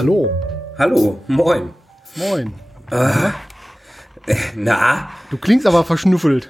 Hallo. Hallo, moin. Moin. Na? Du klingst aber verschnuffelt.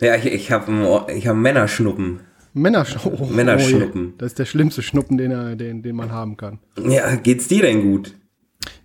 Ja, ich, ich habe ich hab Männerschnuppen. Männersch oh, Männerschnuppen. Oh das ist der schlimmste Schnuppen, den, er, den, den man haben kann. Ja, geht's dir denn gut?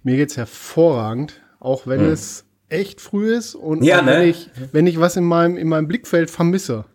Mir geht's hervorragend, auch wenn es echt früh ist und Ja, auch wenn, ne? ich, wenn ich was in meinem, in meinem Blickfeld vermisse.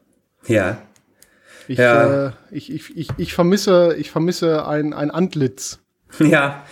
Ja. Ich, Ja. äh, ich, ich, ich, ich vermisse, ich vermisse ein, ein Antlitz. Ja,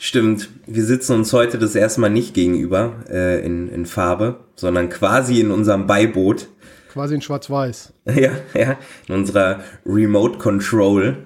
stimmt. Wir sitzen uns heute das erste Mal nicht gegenüber äh, in, in Farbe, sondern quasi in unserem Beiboot. Quasi in Schwarz-Weiß. Ja, ja, in unserer Remote Control.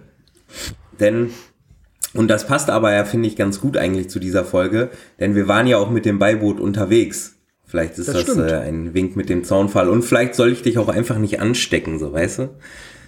Denn, und das passt aber ja, finde ich, ganz gut eigentlich zu dieser Folge, denn wir waren ja auch mit dem Beiboot unterwegs. Vielleicht ist Das das, äh, ein Wink mit dem Zaunfall. Und vielleicht soll ich dich auch einfach nicht anstecken, so weißt du?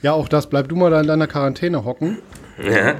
Ja, auch das. Bleib du mal da in deiner Quarantäne hocken. Ja.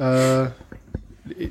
Äh,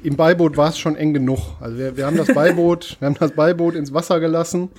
Im Beiboot war es schon eng genug. Also wir, wir haben das Beiboot, wir haben das Beiboot ins Wasser gelassen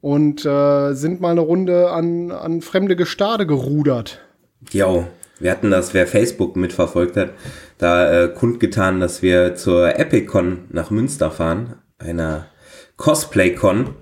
und äh, sind mal eine Runde an, an fremde Gestade gerudert. Jo, wir hatten das, wer Facebook mitverfolgt hat, da äh, kundgetan, dass wir zur EpicCon nach Münster fahren, einer Cosplay-Con.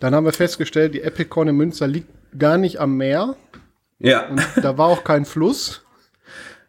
Dann haben wir festgestellt, die Epicon in Münster liegt gar nicht am Meer. Ja, Da war auch kein Fluss.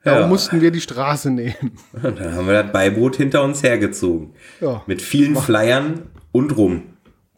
Darum Ja. mussten wir die Straße nehmen. dann haben wir das Beiboot hinter uns hergezogen. Ja, Mit vielen Flyern und rum.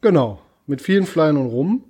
genau. Mit vielen Flyern und rum.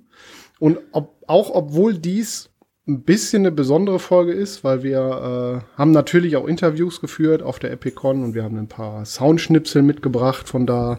Und ob, auch obwohl dies ein bisschen eine besondere Folge ist, weil wir äh, haben natürlich auch Interviews geführt auf der Epicon und wir haben ein paar Soundschnipsel mitgebracht von da.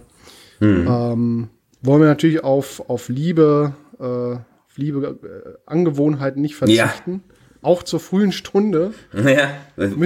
Ähm, wollen wir natürlich auf, auf Liebe, äh, auf Liebe äh, Angewohnheiten nicht verzichten. Auch zur frühen Stunde Ja,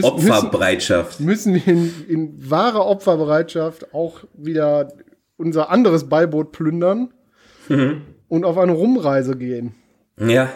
Opferbereitschaft. müssen wir in, in wahrer Opferbereitschaft auch wieder unser anderes Beiboot plündern und auf eine Rumreise gehen. Ja.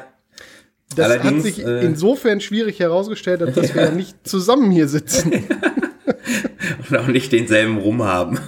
Das hat Allerdings, sich äh, insofern schwierig herausgestellt, dass wir ja nicht zusammen hier sitzen. und auch nicht denselben Rum haben.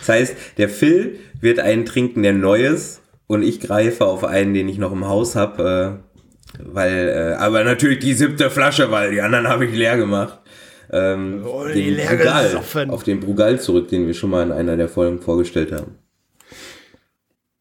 das heißt, der Phil wird einen trinken, der neu ist, und ich greife auf einen, den ich noch im Haus habe, äh, weil, äh, aber natürlich die siebte Flasche, weil die anderen habe ich leer gemacht. Ähm, Oh, die den leer Brugal, gesoffen. auf den Brugal zurück, den wir schon mal in einer der Folgen vorgestellt haben.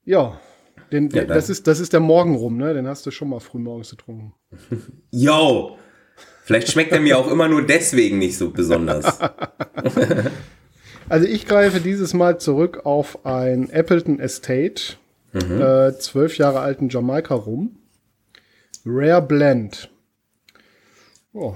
Ja, den, Ja, das, ist, das ist der Morgenrum, ne? Den hast du schon mal früh morgens getrunken. Yo! Vielleicht schmeckt er mir auch immer nur deswegen nicht so besonders. Also ich greife dieses Mal zurück auf ein Appleton Estate, äh, zwölf Jahre alten Jamaika rum. Rare Blend. Oh.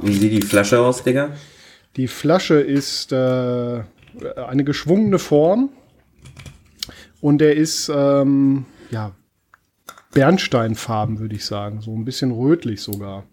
Wie sieht die Flasche aus, Digga? Die Flasche ist äh, eine geschwungene Form und der ist ähm, ja Bernsteinfarben, würde ich sagen, so ein bisschen rötlich sogar.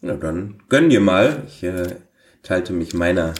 Na dann gönn dir mal. Ich äh, teilte mich meiner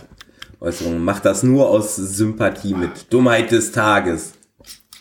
Äußerung. Mach das nur aus Sympathie mit Dummheit des Tages.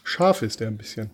Scharf ist der ein bisschen.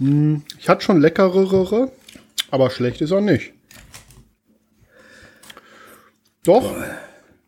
Hm, ich hatte schon leckerere, aber schlecht ist er nicht. Doch,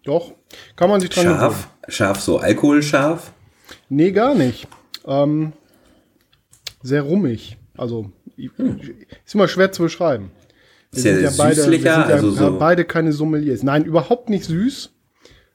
doch, kann man sich dran gewöhnen. Scharf? Scharf so alkoholscharf? Nee, gar nicht. Ähm, sehr rummig. Also, ist immer schwer zu beschreiben. Ist der süßlicher? wir sind ja also so. beide keine Sommeliers. Nein, überhaupt nicht süß.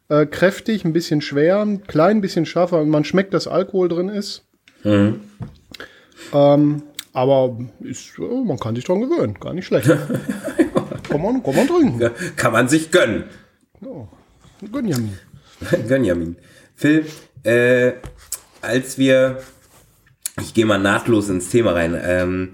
Äh, kräftig, ein bisschen schwer, ein klein bisschen scharfer. Man schmeckt, dass Alkohol drin ist. Mhm. Ähm, aber ist, äh, man kann sich dran gewöhnen. Gar nicht schlecht. kann, man, kann man trinken. Kann man sich gönnen. Gönjamin. Gönjamin. Phil, äh, als wir, ich gehe mal nahtlos ins Thema rein, ähm,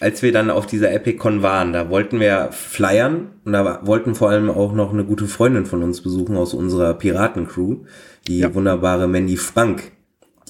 als wir dann auf dieser EpicCon waren, da wollten wir flyern und da wollten vor allem auch noch eine gute Freundin von uns besuchen aus unserer Piratencrew, die Ja. wunderbare Mandy Frank.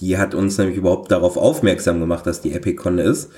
Die hat uns nämlich überhaupt darauf aufmerksam gemacht, dass die EpicCon ist.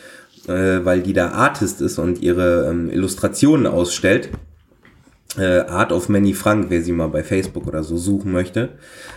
äh, weil die da Artist ist und ihre ähm, Illustrationen ausstellt. Äh, Art of Many Frank, wer sie mal bei Facebook oder so suchen möchte,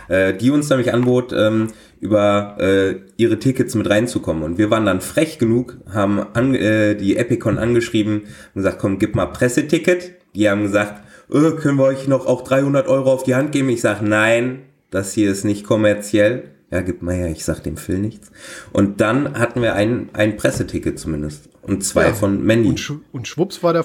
äh, die uns nämlich anbot, ähm, über äh, ihre Tickets mit reinzukommen. Und wir waren dann frech genug, haben an, äh, die Epicon angeschrieben und gesagt, komm, gib mal Presseticket. Die haben gesagt, äh, können wir euch noch auch 300 Euro auf die Hand geben? Ich sag, nein, das hier ist nicht kommerziell. Ja, gib mal her, ich sag dem Phil nichts. Und dann hatten wir ein, ein Presseticket zumindest. Und zwei Ja. von Mandy. Und, schw- und schwupps war der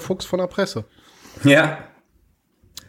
Fuchs von der Presse. Ja,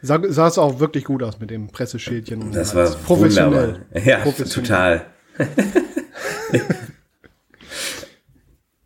Sah, sah es auch wirklich gut aus mit dem Presseschildchen. das war professionell. wunderbar. Ja, Professionell. total.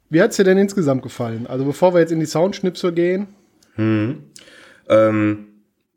Wie hat's dir denn insgesamt gefallen? Also bevor wir jetzt in die Soundschnipsel gehen, Ähm,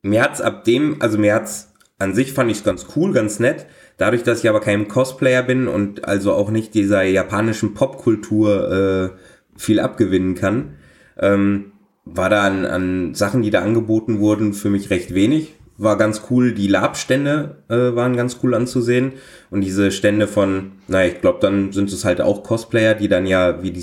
mir hat's ab dem, also mir hat's an sich fand ich's ganz cool, ganz nett. Dadurch, dass ich aber kein Cosplayer bin und also auch nicht dieser japanischen Popkultur äh, viel abgewinnen kann, ähm, war da an, an Sachen, die da angeboten wurden, für mich recht wenig. War ganz cool, die Labstände äh, waren ganz cool anzusehen. Und diese Stände von, naja, ich glaube, dann sind es halt auch Cosplayer, die dann ja, wie die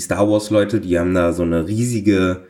Star Wars-Leute, die haben da so eine riesige,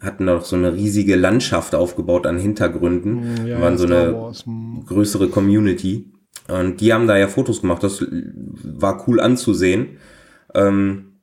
hatten da auch so eine riesige Landschaft aufgebaut an Hintergründen. ja, waren so Star eine Wars, hm. größere Community. Und die haben da ja Fotos gemacht. Das war cool anzusehen. Ähm,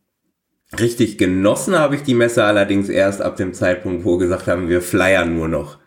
richtig genossen habe ich die Messe allerdings erst ab dem Zeitpunkt, wo wir gesagt haben, wir flyern nur noch.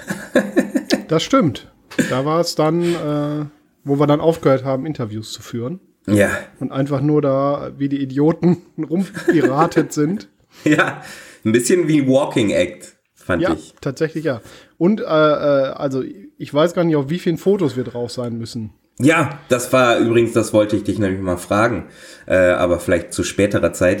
das stimmt. Da war es dann, äh, wo wir dann aufgehört haben, Interviews zu führen. Ja, Und einfach nur da, wie die Idioten rumpiratet sind. ja, ein bisschen wie Walking Act, fand Ja, ich. tatsächlich ja. Und äh, äh, also ich weiß gar nicht, auf wie vielen Fotos wir drauf sein müssen. Ja, das war übrigens, das wollte ich dich nämlich mal fragen. Äh, aber vielleicht zu späterer Zeit.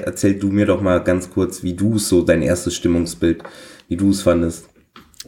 Erzähl du mir doch mal ganz kurz, wie du es so, dein erstes Stimmungsbild, wie du es fandest.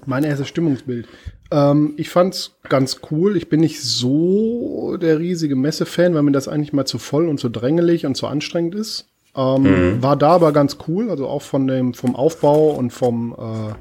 Mein erstes Stimmungsbild. Ähm, ich fand's ganz cool. Ich bin nicht so der riesige Messe-Fan, weil mir das eigentlich mal zu voll und zu drängelig und zu anstrengend ist. Ähm, War da aber ganz cool, also auch von dem, vom Aufbau und vom, äh,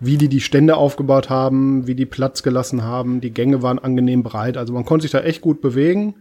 wie die die Stände aufgebaut haben, wie die Platz gelassen haben. Die Gänge waren angenehm breit. Also man konnte sich da echt gut bewegen.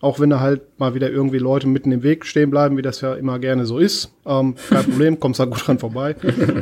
Auch wenn da halt mal wieder irgendwie Leute mitten im Weg stehen bleiben, wie das ja immer gerne so ist. Ähm, kein Problem, kommst da gut dran vorbei.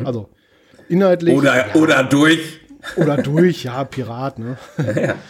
Also inhaltlich. Oder, oder durch. Oder durch, ja, Pirat, ne? Ja.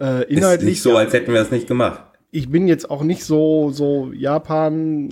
Äh, Ist inhaltlich, nicht so, als hätten wir es nicht gemacht. ich bin jetzt auch nicht so, so Japan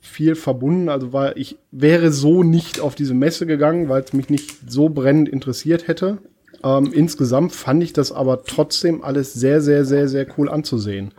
viel verbunden, also weil ich wäre so nicht auf diese Messe gegangen, weil es mich nicht so brennend interessiert hätte. Ähm, insgesamt fand ich das aber trotzdem alles sehr, sehr, sehr, sehr cool anzusehen.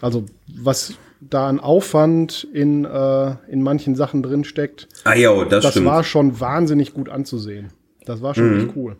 Also was da an Aufwand in, äh, in manchen Sachen drin steckt, Ah das, das stimmt. war schon wahnsinnig gut anzusehen. Das war schon echt cool.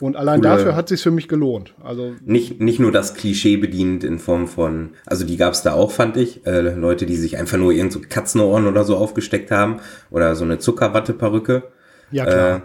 Und allein Coole- dafür hat es sich für mich gelohnt. Also nicht, nicht nur das Klischee bedient in Form von, also die gab es da auch, fand ich, äh, Leute, die sich einfach nur irgend so Katzenohren oder so aufgesteckt haben oder so eine Zuckerwatteperücke. ja klar. Äh,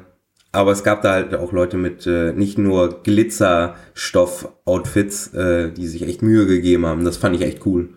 aber es gab da halt auch Leute mit äh, nicht nur Glitzerstoff-Outfits, äh, die sich echt Mühe gegeben haben. Das fand ich echt cool.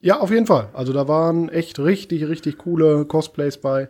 Ja, auf jeden Fall. Also da waren echt richtig, richtig coole Cosplays bei.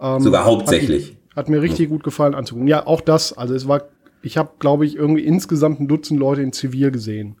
Ähm, Sogar hauptsächlich. Hat, hat mir richtig gut gefallen anzugucken. Ja, auch das. Also es war, ich habe, glaube ich, irgendwie insgesamt ein Dutzend Leute in Zivil gesehen.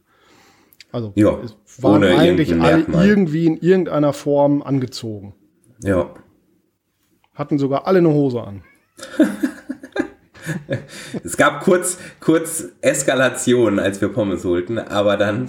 Also Ja, es waren eigentlich alle irgendwie in irgendeiner Form angezogen. Ja. Hatten sogar alle eine Hose an. Es gab kurz, kurz Eskalation, als wir Pommes holten, aber dann,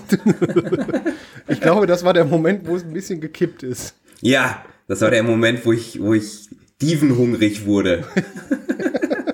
Ich glaube, das war der Moment, wo es ein bisschen gekippt ist. ja, das war der Moment, wo ich, wo ich dievenhungrig wurde.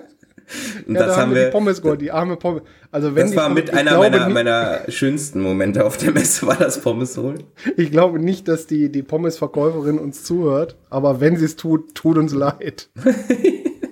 Und Ja, das da haben die wir, Pommes geholt, die arme Pommes. Also wenn das die war Pommes- mit einer meiner, nicht- meiner schönsten Momente auf der Messe, war das Pommes holen. Ich glaube nicht, dass die, die Pommes-Verkäuferin uns zuhört, aber wenn sie es tut, tut uns leid.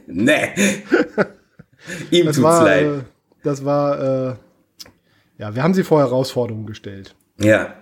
Nee. Ihm Das tut's war, leid. äh, das war, äh, ja, wir haben sie vor Herausforderungen gestellt. Ja.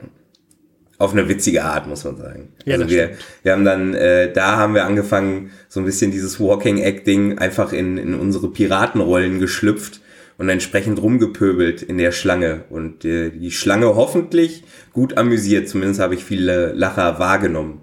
Auf eine witzige Art, muss man sagen. Ja, also das wir, stimmt. wir haben dann, äh, da haben wir angefangen, so ein bisschen dieses Walking Acting einfach in, in unsere Piratenrollen geschlüpft und entsprechend rumgepöbelt in der Schlange. Und äh, die Schlange hoffentlich gut amüsiert. Zumindest habe ich viele Lacher wahrgenommen.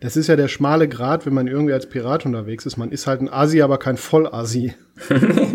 Das ist ja der schmale Grat, wenn man irgendwie als Pirat unterwegs ist. Man ist halt ein Asi, aber kein Vollasi.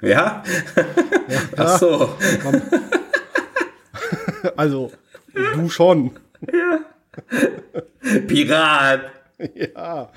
Ja? Ach so. Also, du schon. Pirat. Ja.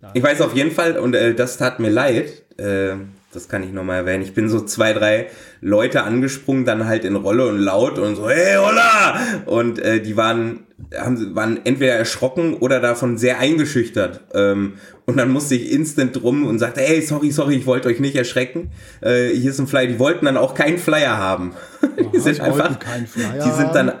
Ich weiß auf jeden Fall, und äh, das tat mir leid, äh, das kann ich nochmal erwähnen. Ich bin so zwei, drei Leute angesprungen, dann halt in Rolle und laut und so, hey, holla! Und äh, die waren, haben, waren entweder erschrocken oder davon sehr eingeschüchtert. Ähm, und dann musste ich instant drum und sagte, hey, sorry, sorry, ich wollte euch nicht erschrecken. Äh, hier ist ein Flyer. Die wollten dann auch keinen Flyer haben. Aha, die sind einfach, die sind dann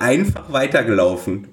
einfach weitergelaufen.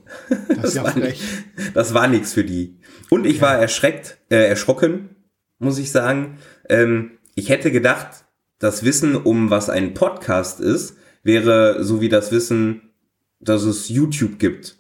Das ist ja war nicht, das war nichts für die. Und ich war erschreckt, äh, erschrocken, muss ich sagen. Ähm, ich hätte gedacht, das Wissen um was ein Podcast ist, wäre so wie das Wissen, dass es YouTube gibt.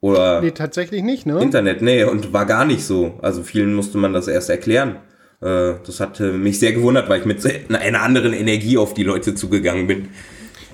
Oder Nee, tatsächlich nicht, ne? Internet, nee, und war gar nicht so. Also vielen musste man das erst erklären. Äh, das hatte mich sehr gewundert, weil ich mit einer anderen Energie auf die Leute zugegangen bin.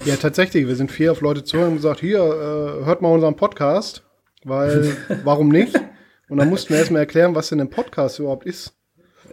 Ja, tatsächlich. Wir sind vier auf Leute zu und gesagt, hier, äh, hört mal unseren Podcast, weil, warum nicht? Und dann mussten wir erstmal erklären, was denn ein Podcast überhaupt ist.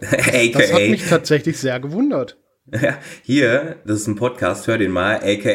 Das hat AKA, mich tatsächlich sehr gewundert. Ja, hier, das ist ein Podcast, hör den mal, aka,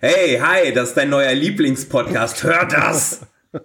hey, hi, das ist dein neuer Lieblingspodcast, hör das!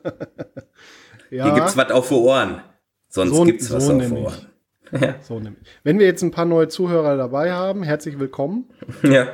Ja, Hier gibt's was auf für Ohren. Sonst So- gibt's was so auf für. Ohren. so nämlich. Wenn wir jetzt ein paar neue Zuhörer dabei haben, herzlich willkommen. Ja,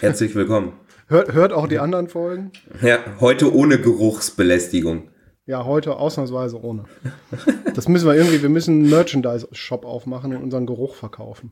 herzlich willkommen. Hört, hört auch die anderen Folgen. Ja, heute ohne Geruchsbelästigung. Ja, heute ausnahmsweise ohne. Das müssen wir irgendwie, wir müssen einen Merchandise-Shop aufmachen und unseren Geruch verkaufen.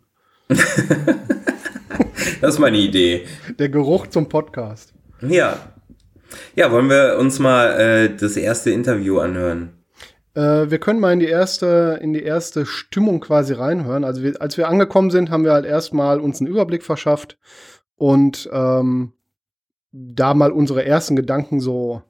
Das ist meine Idee. Der Geruch zum Podcast. Ja. Ja, wollen wir uns mal äh, das erste Interview anhören? Äh, wir können mal in die erste, in die erste Stimmung quasi reinhören. Also wir, als wir angekommen sind, haben wir halt erstmal uns einen Überblick verschafft und ähm, da mal unsere ersten Gedanken so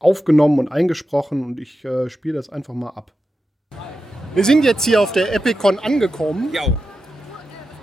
aufgenommen und eingesprochen und ich äh, spiele das einfach mal ab. Wir sind jetzt hier auf der Epicon angekommen. Ja.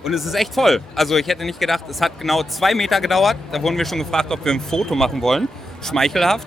Und es ist echt voll. Also ich hätte nicht gedacht, es hat genau zwei Meter gedauert. Da wurden wir schon gefragt, ob wir ein Foto machen wollen. Schmeichelhaft.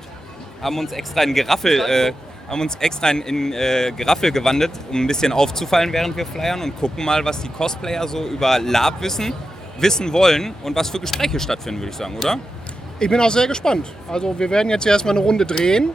Haben uns extra in Geraffel, äh, haben uns extra in, in äh, Geraffel gewandelt, um ein bisschen aufzufallen, während wir flyern und gucken mal, was die Cosplayer so über Lab wissen, wissen wollen und was für Gespräche stattfinden, würde ich sagen, oder? Ich bin auch sehr gespannt. Also wir werden jetzt erstmal eine Runde drehen.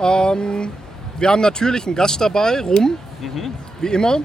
Ähm, wir haben natürlich einen Gast dabei, Rum, wie immer.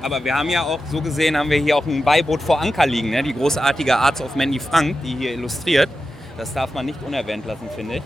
Aber wir haben ja auch, so gesehen, haben wir hier auch ein Beiboot vor Anker liegen, ne? die großartige Arts of Mandy Frank, die hier illustriert. Das darf man nicht unerwähnt lassen, finde ich.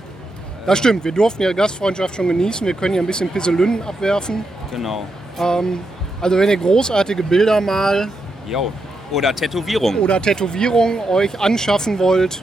Das stimmt, wir durften ihre Gastfreundschaft schon genießen. Wir können hier ein bisschen Pisselünnen abwerfen. Genau. Ähm, also wenn ihr großartige Bilder mal Jo. Oder Tätowierung. oder Tätowierungen euch anschaffen wollt,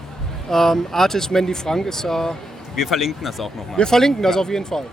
ähm, Artist Mandy Frank ist da. Wir verlinken das auch nochmal. Wir verlinken das auf jeden Fall.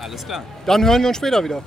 Alles klar. Dann hören wir uns später wieder.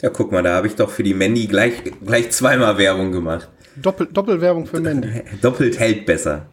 Ja, guck mal, da habe ich doch für die Mandy gleich, gleich zweimal Werbung gemacht. Doppel, Doppelwerbung für Mandy. Doppelt hält besser.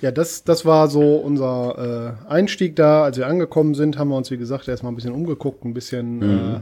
Ja, das, das war so unser äh, Einstieg da. Als wir angekommen sind, haben wir uns, wie gesagt, erstmal ein bisschen umgeguckt, ein bisschen äh,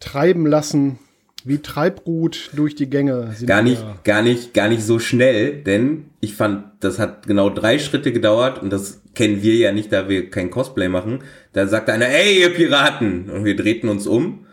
treiben lassen. Wie Treibgut durch die Gänge. Gar nicht, wir. gar nicht, gar nicht so schnell, denn ich fand, das hat genau drei Schritte gedauert und das kennen wir ja nicht, da wir kein Cosplay machen. Da sagte einer, ey, ihr Piraten! Und wir drehten uns um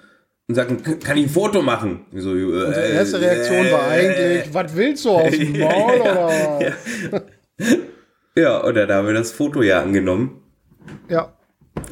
und sagten, "K- kann ich ein Foto machen? So, äh, Unsere erste Reaktion war eigentlich, was willst du aus dem Maul? oder? Ja, oder da haben wir das Foto ja angenommen. ja.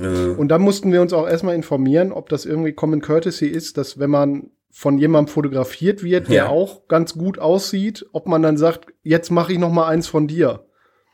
Äh, Und dann mussten wir uns auch erstmal informieren, ob das irgendwie Common Courtesy ist, dass wenn man von jemandem fotografiert wird, der Ja. auch ganz gut aussieht, ob man dann sagt, jetzt mache ich noch mal eins von dir.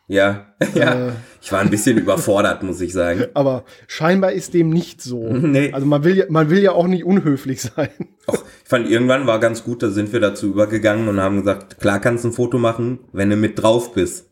ja, ja. Äh. Ich war ein bisschen überfordert, muss ich sagen. Aber scheinbar ist dem nicht so. Nee. Also man will, ja, man will ja auch nicht unhöflich sein. Auch, ich fand irgendwann war ganz gut, da sind wir dazu übergegangen und haben gesagt, klar kannst du ein Foto machen, wenn du mit drauf bist.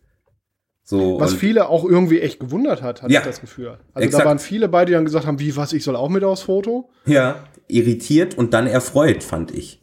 So, Was viele auch irgendwie echt gewundert hat, hatte Ja. ich das Gefühl. Also Exakt. da waren viele bei, die dann gesagt haben, wie, was, ich soll auch mit aufs Foto? ja, irritiert und dann erfreut, fand ich.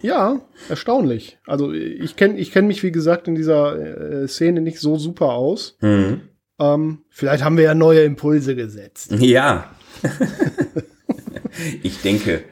Ja, erstaunlich. Also ich kenne ich kenn mich, wie gesagt, in dieser äh, Szene nicht so super aus. Mhm. Ähm, vielleicht haben wir ja neue Impulse gesetzt. Ja. ich denke.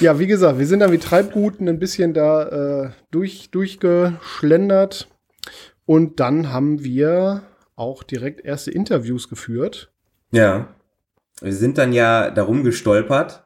Ja, wie gesagt, wir sind dann wie Treibguten ein bisschen da äh, durch, durchgeschlendert. Und dann haben wir auch direkt erste Interviews geführt. Ja. Wir sind dann ja darum gestolpert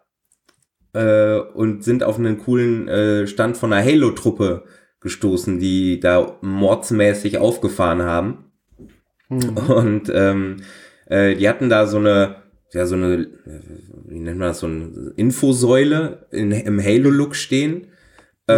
äh, und sind auf einen coolen äh, Stand von einer Halo-Truppe gestoßen, die da mordsmäßig aufgefahren haben. Und ähm, äh, die hatten da so eine ja, so eine, wie nennt man das, so eine Infosäule in, im Halo-Look stehen.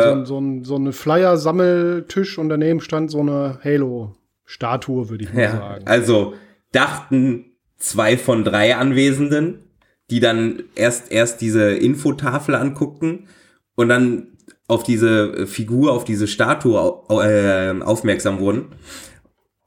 So, so, ein, so eine Flyer-Sammeltisch und daneben stand so eine Halo-Statue, würde ich mal Ja, sagen. also dachten zwei von drei Anwesenden, die dann erst, erst diese Infotafel anguckten und dann auf diese Figur, auf diese Statue äh, aufmerksam wurden.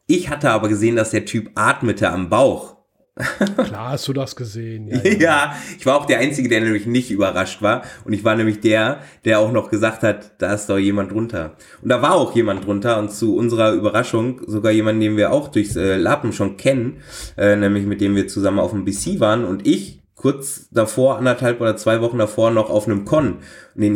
Ich hatte aber gesehen, dass der Typ atmete am Bauch. Klar hast du das gesehen. Ja, Ja, ja. ich war auch der Einzige, der nämlich nicht überrascht war. Und ich war nämlich der, der auch noch gesagt hat, da ist doch jemand drunter. Und da war auch jemand drunter und zu unserer Überraschung sogar jemand, den wir auch durchs äh, Lappen schon kennen, äh, nämlich mit dem wir zusammen auf dem BC waren und ich kurz davor, anderthalb oder zwei Wochen davor noch auf einem Con. Und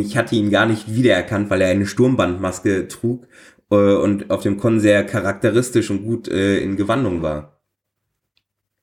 ich hatte ihn gar nicht wiedererkannt, weil er eine Sturmbandmaske trug äh, und auf dem Con sehr charakteristisch und gut äh, in Gewandung war.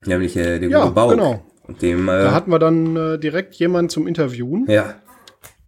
Nämlich äh, der Ja, gute Bauch. genau. Und dem, äh, Da hatten wir dann äh, direkt jemanden zum Interviewen. ja.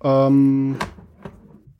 Ähm,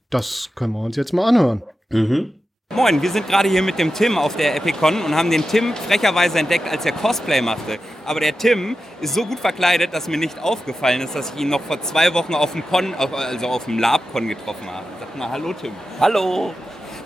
das können wir uns jetzt mal anhören. Mhm. Moin, wir sind gerade hier mit dem Tim auf der Epicon und haben den Tim frecherweise entdeckt, als er Cosplay machte. Aber der Tim ist so gut verkleidet, dass mir nicht aufgefallen ist, dass ich ihn noch vor zwei Wochen auf dem Con, also auf dem LabCon getroffen habe. Sag mal, hallo Tim. Hallo.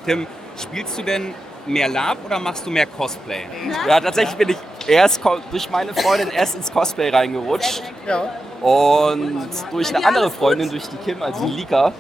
Tim, spielst du denn mehr Lab oder machst du mehr Cosplay? Ja, tatsächlich bin ich erst durch meine Freundin erst ins Cosplay reingerutscht. Ja. Und durch eine andere Freundin, durch die Kim, also die Lika,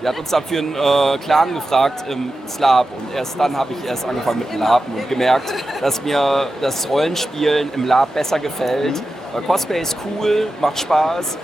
die hat uns dann für einen äh, Clan gefragt im Slab. Und erst dann habe ich erst angefangen mit dem Laben und gemerkt, dass mir das Rollenspielen im Lab besser gefällt. Weil Cosplay ist cool, macht Spaß.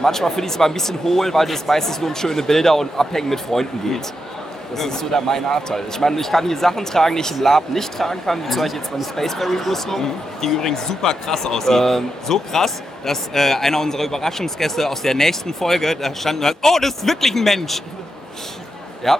Manchmal finde ich es aber ein bisschen hohl, weil es meistens nur um schöne Bilder und Abhängen mit Freunden geht. Das ist so der mein Nachteil. Ich meine, ich kann hier Sachen tragen, die ich im Lab nicht tragen kann, wie zum Beispiel jetzt meine Space Marine Rüstung. Die übrigens super krass aussieht. Ähm. so krass, dass äh, einer unserer Überraschungsgäste aus der nächsten Folge, da stand, und sagt, oh, das ist wirklich ein Mensch. Ja.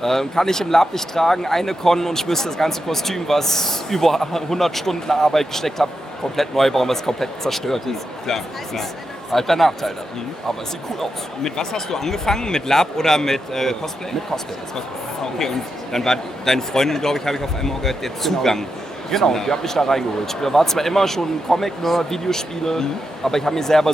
Ähm, kann ich im Lab nicht tragen, eine Con und ich müsste das ganze Kostüm, was über 100 Stunden Arbeit gesteckt habe, komplett neu bauen, was komplett zerstört ist. Klar, klar. Halt der Nachteil da. Aber es sieht cool aus. Mit was hast du angefangen? Mit Lab oder mit äh, Cosplay? Mit Cosplay. Ah, Okay, und dann war deine Freundin, glaube ich, habe ich auf einmal gehört, der Zugang. Genau, zum die hat mich da reingeholt. Ich war zwar immer schon Comic-Nerd, Videospiele, aber ich habe mir selber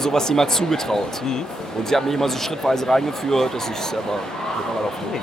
sowas niemals zugetraut. Und sie hat mich immer so schrittweise reingeführt, dass ich selber mittlerweile auch tue.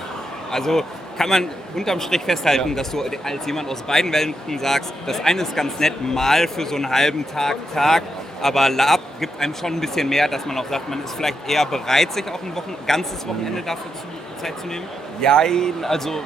Also kann man unterm Strich festhalten, dass du als jemand aus beiden Welten sagst, das eine ist ganz nett, mal für so einen halben Tag, Tag, aber Lab gibt einem schon ein bisschen mehr, dass man auch sagt, man ist vielleicht eher bereit, sich auch ein Wochen, ganzes Wochenende dafür zu, Zeit zu nehmen. Jein, also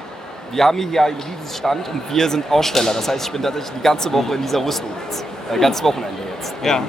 wir haben hier einen riesigen Stand und wir sind Aussteller. Das heißt, ich bin tatsächlich die ganze Woche in dieser Rüstung jetzt. Äh, ganzes Wochenende jetzt. Ja. Und,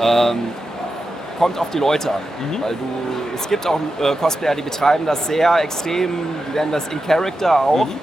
ähm, kommt auf die Leute an. Mhm. Weil du, es gibt auch äh, Cosplayer, die betreiben das sehr extrem, die nennen das in Character auch. Mhm.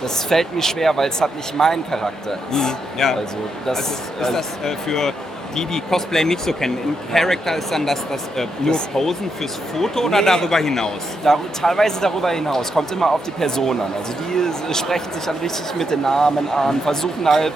Das fällt mir schwer, weil es halt nicht mein Charakter ist. Mhm, ja. Also das, Also ist das äh, für die, die Cosplay nicht so kennen, in Character ist dann das, das äh, nur Das- Posen fürs Foto oder Nee. darüber hinaus? Dar teilweise darüber hinaus, kommt immer auf die Person an. Also die s- sprechen sich dann richtig mit den Namen an, versuchen halt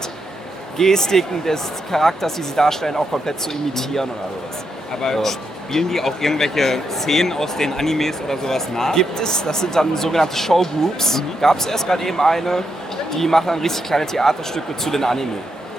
Gestiken des Charakters, die sie darstellen, auch komplett zu imitieren oder sowas. Aber Ja. spielen die auch irgendwelche Szenen aus den Animes oder sowas nach? Gibt es, das sind dann sogenannte Showgroups. Gab es erst gerade eben eine, die machen dann richtig kleine Theaterstücke zu den Anime.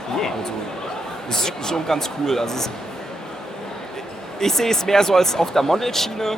Also ist schon ganz cool. Also es, ich sehe es mehr so als auf der Modelschiene,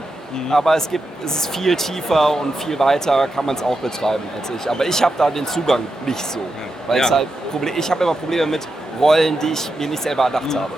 aber es gibt, es ist viel tiefer und viel weiter kann man es auch betreiben als ich. Aber ich habe da den Zugang nicht so, weil es Ja. halt Problem, ich habe immer Probleme mit Rollen, die ich mir nicht selber erdacht habe.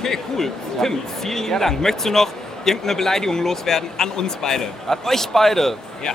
Okay, cool. Ja. Tim, vielen Gerne. Dank. Möchtest du noch irgendeine Beleidigung loswerden an uns beide? An euch beide. Ja.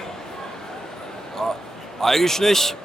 Eigentlich nicht.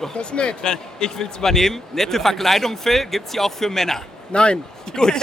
Das ist nett. Dann, ich will es übernehmen. Nette Verkleidung, Phil, gibt es hier auch für Männer. Nein. Gut.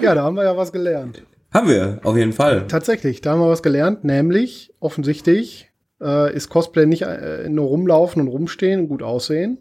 Ja, da haben wir ja was gelernt. Haben wir, auf jeden Fall. Tatsächlich, da haben wir was gelernt, nämlich offensichtlich äh, ist Cosplay nicht äh, nur rumlaufen und rumstehen und gut aussehen,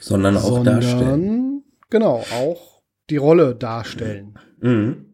Sondern auch sondern darstellen. genau auch die Rolle darstellen. Mhm.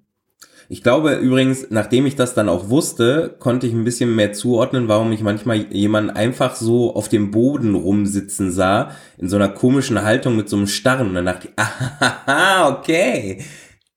Ich glaube übrigens, nachdem ich das dann auch wusste, konnte ich ein bisschen mehr zuordnen, warum ich manchmal jemanden einfach so auf dem Boden rumsitzen sah, in so einer komischen Haltung mit so einem Starren. Und dann dachte ich, aha, okay.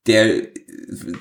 Der,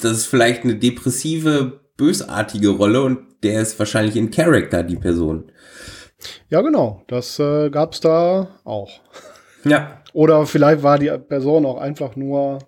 das ist vielleicht eine depressive, bösartige Rolle und der ist wahrscheinlich in Character, die Person. Ja, genau, das äh, gab es da auch. Ja. Oder vielleicht war die Person auch einfach nur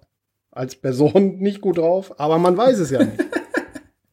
als Person nicht gut drauf, aber man weiß es ja nicht.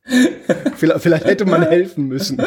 vielleicht, vielleicht hätte man helfen müssen.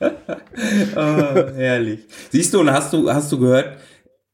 Oh, herrlich. Siehst du, und hast du, hast du gehört,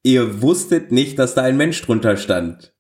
ihr wusstet nicht, dass da ein Mensch drunter stand.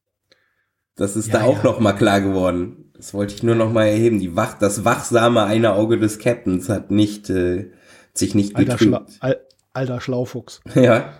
Das ist Ja, da auch ja. noch mal klar geworden. Das wollte ich nur noch mal erheben. Die Wach, das wachsame eine Auge des Captains hat nicht, äh, sich nicht Alter, Schla getrübt. Al alter Schlaufuchs. Ja.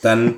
Dann,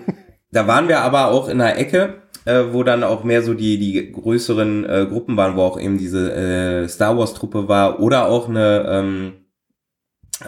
da waren wir aber auch in einer Ecke, äh, wo dann auch mehr so die, die größeren äh, Gruppen waren, wo auch eben diese äh, Star Wars Truppe war oder auch eine, ähm,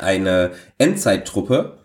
eine Endzeit-Truppe.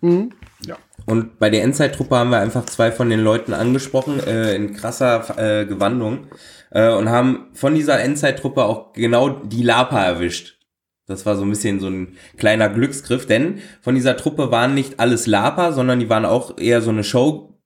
Mhm. Ja. Und bei der Endzeit-Truppe haben wir einfach zwei von den Leuten angesprochen, äh, in krasser äh, Gewandung, äh, und haben von dieser Endzeit-Truppe auch genau die Lapa erwischt. Das war so ein bisschen so ein kleiner Glücksgriff, denn von dieser Truppe waren nicht alles Lapa, sondern die waren auch eher so eine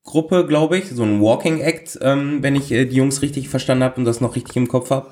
Showgruppe, glaube ich, so ein Walking Act, ähm, wenn ich äh, die Jungs richtig verstanden habe und das noch richtig im Kopf habe.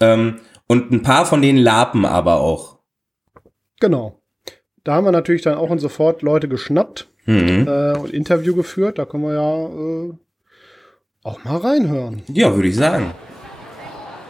Ähm, und ein paar von denen Lapen aber auch. Genau. Da haben wir natürlich dann auch und sofort Leute geschnappt Mhm. äh, und Interview geführt. Da können wir ja äh, auch mal reinhören. Ja, würde ich sagen.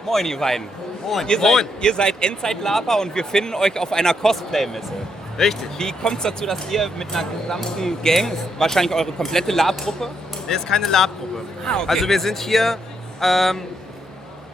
Moin, ihr beiden. Moin. Ihr seid, Moin. ihr seid Endzeit-Laper und wir finden euch auf einer Cosplay-Messe. Richtig. Wie kommt es dazu, dass ihr mit einer gesamten Gang, wahrscheinlich eure komplette Lab-Gruppe, Das ist keine Lab-Gruppe. Ah, okay. Also wir sind hier ähm,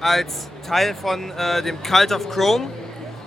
als Teil von äh, dem Cult of Chrome.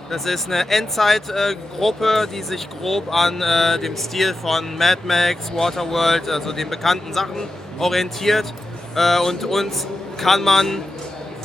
Das ist eine Endzeit-Gruppe, die sich grob an äh, dem Stil von Mad Max, Waterworld, also den bekannten Sachen orientiert. Äh, und uns kann man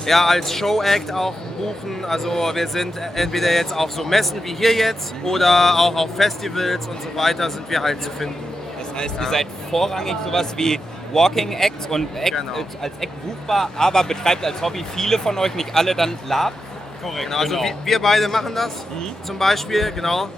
ja, als Show-Act auch buchen. Also wir sind entweder jetzt auf so Messen wie hier jetzt oder auch auf Festivals und so weiter sind wir halt zu finden. das heißt, ihr seid vorrangig sowas wie Walking Acts und Act, Genau. als Act buchbar, aber betreibt als Hobby viele von euch, nicht alle dann Lab. Korrekt. Genau, also wir, wir beide machen das zum Beispiel, genau.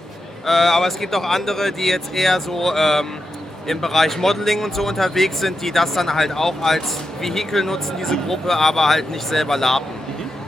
Äh, aber es gibt auch andere, die jetzt eher so ähm, im Bereich Modeling und so unterwegs sind, die das dann halt auch als Vehikel nutzen, diese Gruppe, aber halt nicht selber lapen.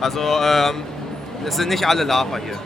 Also ähm, es sind nicht alle Laper hier.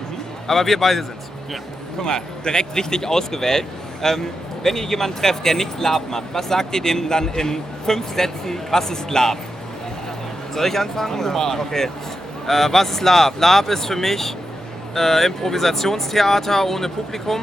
Aber wir beide sind's. Guck mal, direkt richtig ausgewählt. Ähm, wenn ihr jemanden trefft, der nicht Lab macht, was sagt ihr denen dann in fünf Sätzen, was ist Lab? Soll ich anfangen? oder? Okay. Äh, was ist Lab? Lab ist für mich äh, Improvisationstheater ohne Publikum.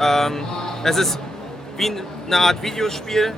Ähm, es ist wie eine Art Videospiel,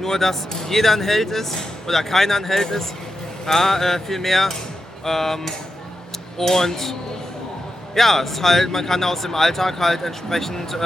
nur dass jeder ein Held ist oder keiner ein Held ist. Ja, äh, viel mehr. Ähm, und ja, es halt, man kann aus dem Alltag halt entsprechend äh,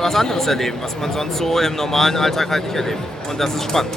was anderes erleben, was man sonst so im normalen Alltag halt nicht erlebt. Und das ist spannend.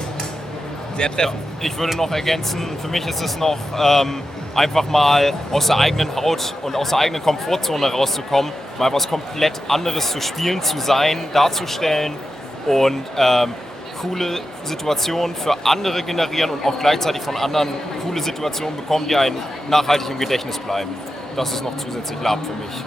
Sehr treffend. Ich würde noch ergänzen, für mich ist es noch ähm, einfach mal aus der eigenen Haut und aus der eigenen Komfortzone rauszukommen, mal was komplett anderes zu spielen, zu sein, darzustellen und ähm, coole Situationen für andere generieren und auch gleichzeitig von anderen coole Situationen bekommen, die einem nachhaltig im Gedächtnis bleiben. Das ist noch zusätzlich Lab für mich.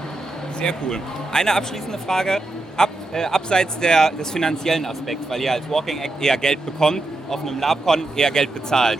Sehr cool. Eine abschließende Frage. Ab, äh, abseits der, des finanziellen Aspekts, weil ihr als Walking Act eher Geld bekommt, auf einem LabCon eher Geld bezahlt.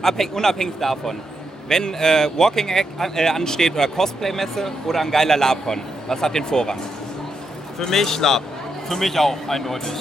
Abhäng, unabhängig davon, wenn äh, Walking Act an, äh, ansteht oder Cosplay-Messe oder ein geiler LabCon, was hat den Vorrang? Für mich Lab. Für mich auch eindeutig.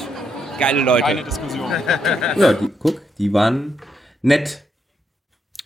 Geile Leute. Keine Diskussion. Ja, die, guck, die waren nett.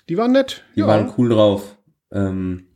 Die waren nett. Die waren cool drauf. Ähm,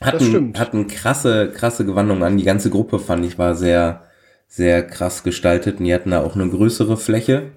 hatten, stimmt. hatten krasse, krasse Gewandungen an. Die ganze Gruppe fand ich war sehr, sehr krass gestaltet. Und die hatten da auch eine größere Fläche.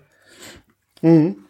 Mhm.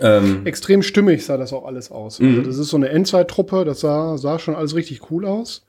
Ähm, Extrem stimmig sah das auch alles aus. Mhm. Also das ist so eine Endzeit-Truppe, das sah, sah schon alles richtig cool aus.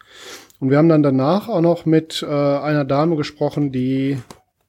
Und wir haben dann danach auch noch mit äh, einer Dame gesprochen, die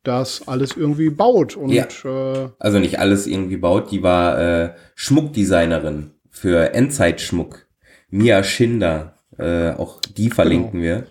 das alles irgendwie baut. Und Ja. äh, also nicht alles irgendwie baut. Die war äh, Schmuckdesignerin für Endzeitschmuck. Mia Schinder. Äh, auch die verlinken wir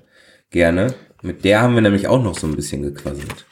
gerne. Mit der haben wir nämlich auch noch so ein bisschen gequasselt.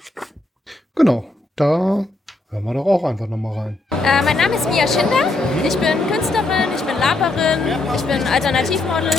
genau, da hören wir doch auch einfach nochmal rein. Äh, mein Name ist Mia Schinder. Ich bin Künstlerin, ich bin Laperin, ich bin Alternativmodel.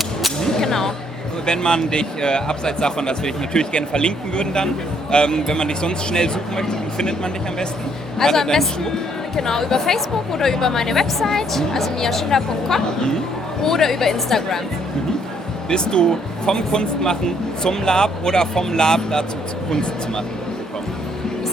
Genau. Wenn man dich, äh, abseits davon, dass wir dich natürlich gerne verlinken würden dann, ähm, wenn man dich sonst schnell suchen möchte, wie findet man dich am besten? Also Gerade am besten genau über Facebook oder über meine Website, also miaschinder.com oder über Instagram. Bist du vom Kunstmachen zum Lab oder vom Lab dazu zu Kunst zu machen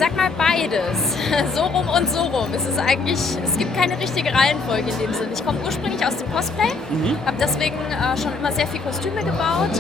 sag mal beides. So rum und so rum. Es ist eigentlich, es gibt keine richtige Reihenfolge in dem Sinn. Ich komme ursprünglich aus dem Cosplay, habe deswegen äh, schon immer sehr viel Kostüme gebaut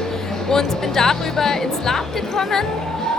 und bin darüber ins Lab gekommen.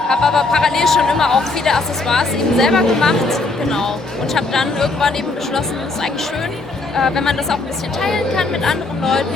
Habe aber parallel schon immer auch viele Accessoires eben selber gemacht. Genau. Und habe dann irgendwann eben beschlossen, es ist eigentlich schön, äh, wenn man das auch ein bisschen teilen kann mit anderen Leuten.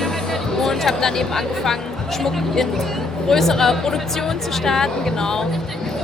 Und habe dann eben angefangen, Schmuck in größerer Produktion zu starten. Genau.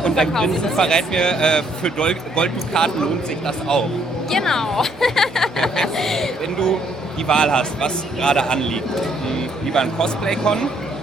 Und beim verkaufe Prinzen das verrät mir, äh, für Golddukaten lohnt sich das auch. Genau. Wenn du die Wahl hast, was gerade anliegt, hm, lieber ein Cosplay-Con,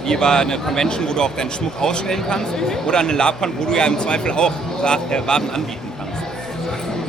lieber eine Convention, wo du auch deinen Schmuck ausstellen kannst, oder eine Lab-Con, wo du ja im Zweifel auch Sa- äh, Waren anbieten kannst.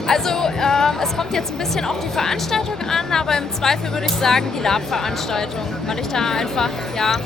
Also ähm, es kommt jetzt ein bisschen auf die Veranstaltung an, aber im Zweifel würde ich sagen die Lab-Veranstaltung, weil ich da einfach ja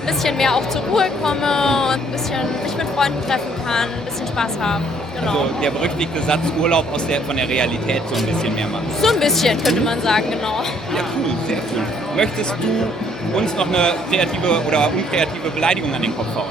ein bisschen mehr auch zur Ruhe komme und ein bisschen mich mit Freunden treffen kann, ein bisschen Spaß haben. Genau. Also der berüchtigte Satz Urlaub aus der, von der Realität so ein bisschen mehr machen. So ein bisschen könnte man sagen, genau. Ja, cool, sehr cool. Möchtest du uns noch eine kreative oder unkreative Beleidigung an den Kopf hauen?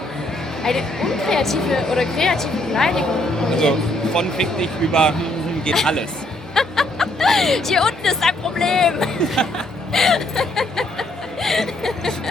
Eine unkreative oder kreative Beleidigung. Also von fick dich über hm, geht alles. Hier unten ist ein Problem.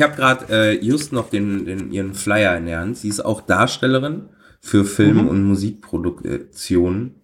Ich habe gerade äh, just noch den, den, ihren Flyer in der Hand. Sie ist auch Darstellerin für Film- und Musikproduktion,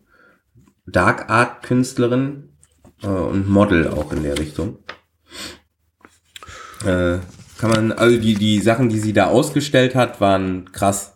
Dark Art Künstlerin äh, und Model auch in der Richtung. Äh, kann man, also die, die Sachen, die sie da ausgestellt hat, waren krass.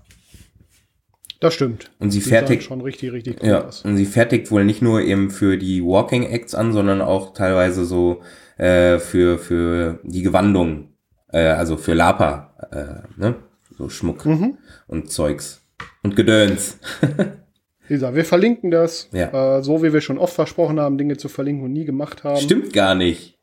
Das stimmt. Und sie Die fertigt- schon richtig, richtig cool Ja, aus. und sie fertigt wohl nicht nur eben für die Walking Acts an, sondern auch teilweise so äh, für, für die Gewandung, äh, also für Lapa, äh, ne? So Schmuck Mhm. und Zeugs. Und Gedöns. Gesagt, wir verlinken das, Ja. äh, so wie wir schon oft versprochen haben, Dinge zu verlinken und nie gemacht haben. Stimmt gar nicht.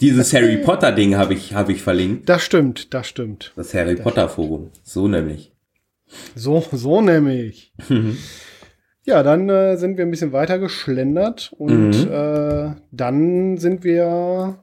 Dieses Harry Potter Ding habe ich, habe ich verlinkt. Das stimmt, das stimmt. Das Harry Potter Forum. So nämlich. So, so nämlich. ja, dann äh, sind wir ein bisschen weiter geschlendert und Mhm. äh, dann sind wir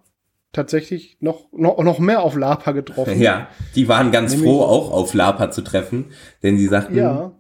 tatsächlich noch, noch, noch mehr auf Lapa getroffen. Ja, die waren ganz Nämlich- froh, auch auf Lapa zu treffen, denn sie sagten, Ja,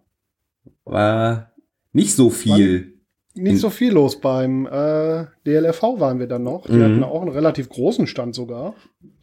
war nicht so viel. nicht so viel los beim äh, DLRV waren wir dann noch. Die Mhm. hatten auch einen relativ großen Stand sogar.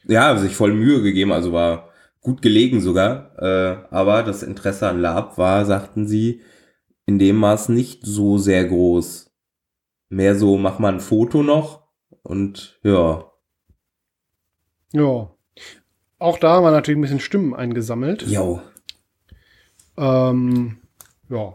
Ja, sich voll Mühe gegeben, also war gut gelegen sogar. Äh, aber das Interesse an Lab war, sagten sie, in dem Maß nicht so sehr groß. Mehr so, mach mal ein Foto noch und ja. Ja. Auch da haben wir natürlich ein bisschen Stimmen eingesammelt. Jo. Ähm, ja,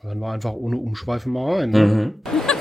hören wir einfach ohne Umschweife mal rein. ne? Mhm.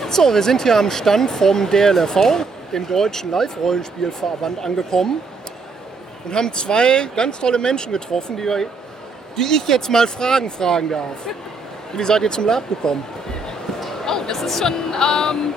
So, wir sind hier am Stand vom DLRV, dem Deutschen Live-Rollenspielverband, angekommen und haben zwei ganz tolle Menschen getroffen, die, die ich jetzt mal Fragen fragen darf. Wie seid ihr zum Lab gekommen? Oh, das ist schon ähm,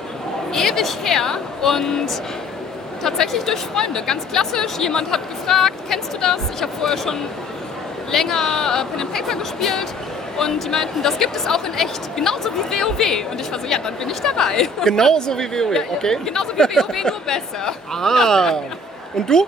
ewig her und tatsächlich durch Freunde. Ganz klassisch. Jemand hat gefragt, kennst du das? Ich habe vorher schon länger äh, Pen and Paper gespielt und die meinten, das gibt es auch in echt, genauso wie WoW. Und ich war so, ja, dann bin ich dabei. Genauso wie WoW, okay? Genauso wie WoW, nur besser. Ah, und du?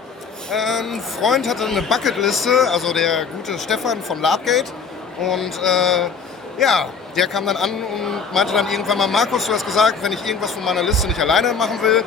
Ein Freund hatte eine Bucketliste, also der gute Stefan von Labgate. Und äh, ja, der kam dann an und meinte dann irgendwann mal, Markus, du hast gesagt, wenn ich irgendwas von meiner Liste nicht alleine machen will,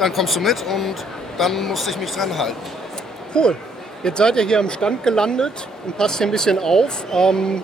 dann kommst du mit und dann musste ich mich dran halten. Cool. Jetzt seid ihr hier am Stand gelandet und passt hier ein bisschen auf. Ähm,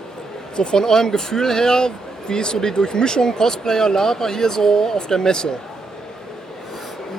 so von eurem Gefühl her, wie ist so die Durchmischung Cosplayer, Laper hier so auf der Messe?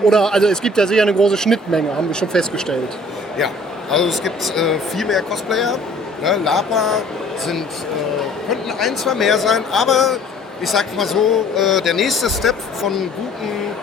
Oder, also es gibt ja sicher eine große Schnittmenge, haben wir schon festgestellt. Ja, also es gibt äh, viel mehr Cosplayer. Ne? Lapa sind, äh, könnten ein, zwei mehr sein, aber ich sag mal so, äh, der nächste Step von, guten,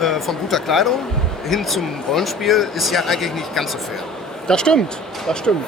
äh, von guter Kleidung hin zum Rollenspiel ist ja eigentlich nicht ganz so fair. Das stimmt, das stimmt.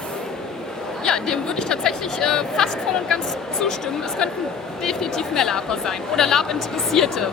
Ja, dem würde ich tatsächlich äh, fast voll und ganz zustimmen. Es könnten definitiv mehr Laper sein oder Lab-Interessierte.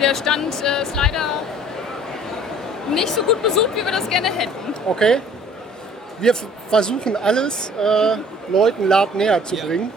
Der Stand äh, ist leider nicht so gut besucht, wie wir das gerne hätten. Okay. Wir versuchen alles, äh, Leuten Lab näher zu bringen.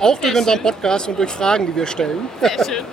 Auch durch Sehr unseren schön. Podcast und durch Fragen, die wir stellen. Sehr schön.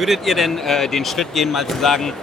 Würdet ihr denn äh, den Schritt gehen, mal zu sagen,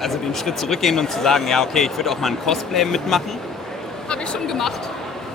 also den Schritt zurückgehen und zu sagen, ja okay, ich würde auch mal ein Cosplay mitmachen? Habe ich schon gemacht.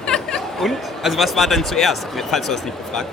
Und? Also was war denn zuerst, falls du das nicht gefragt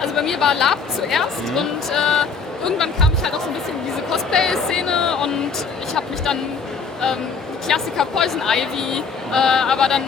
also bei mir war Lab zuerst Mhm. und äh, irgendwann kam ich halt auch so ein bisschen in diese Cosplay-Szene und ich habe mich dann ähm, Klassiker Poison Ivy, äh, aber dann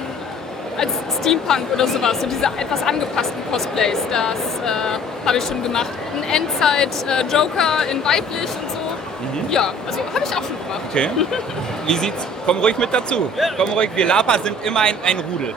als Steampunk oder sowas, so diese etwas angepassten Cosplays, das habe ich schon gemacht. Ein Endzeit-Joker in weiblich und so. Mhm. Ja, also habe ich auch schon gemacht. Okay. Wie sieht's? Komm ruhig mit dazu. Komm ruhig. Wir Lapa sind immer ein, ein Rudel.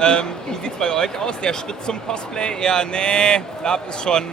Ähm, wie sieht's bei euch aus? Der Schritt zum Cosplay? Eher, nee, Lab ist schon,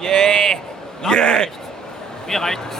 yeah. Yeah. Mir reicht es.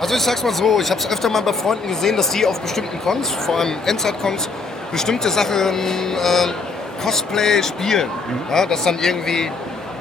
Also ich sag's mal so, ich habe es öfter mal bei Freunden gesehen, dass die auf bestimmten Cons, vor allem Endzeit-Cons, bestimmte Sachen äh, Cosplay spielen. Ja, dass dann irgendwie,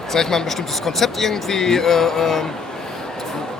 sag ich mal, ein bestimmtes Konzept irgendwie äh, ähm,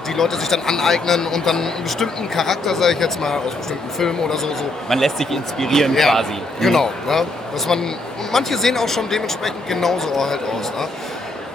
die Leute sich dann aneignen und dann einen bestimmten Charakter, sage ich jetzt mal, aus bestimmten Filmen oder so, so Man lässt sich inspirieren ja, quasi. Genau. Ne? Dass man, und manche sehen auch schon dementsprechend genauso halt aus. Ne?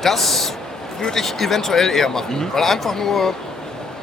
Das würde ich eventuell eher machen. Weil einfach nur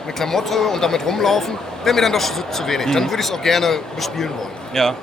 eine Klamotte und damit rumlaufen, wäre mir dann doch zu, zu wenig. Dann würde ich es auch gerne bespielen wollen. Ja.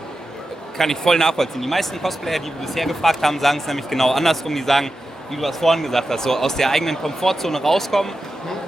Kann ich voll nachvollziehen. Die meisten Cosplayer, die wir bisher gefragt haben, sagen es nämlich genau andersrum. Die sagen, wie du das vorhin gesagt hast, so aus der eigenen Komfortzone rauskommen,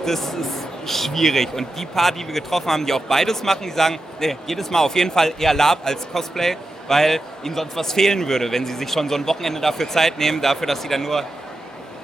das ist schwierig. Und die paar, die wir getroffen haben, die auch beides machen, die sagen, nee, jedes Mal auf jeden Fall eher Lab als Cosplay, weil ihnen sonst was fehlen würde, wenn sie sich schon so ein Wochenende dafür Zeit nehmen, dafür, dass sie dann nur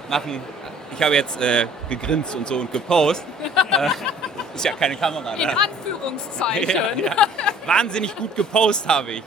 machen. Ich habe jetzt äh, gegrinst und so und gepost. äh, ist ja keine Kamera. In Ne? Anführungszeichen. Ja, ja. Wahnsinnig gut gepostet habe ich.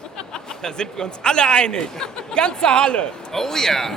Da sind wir uns alle einig. Ganze Halle. Oh ja.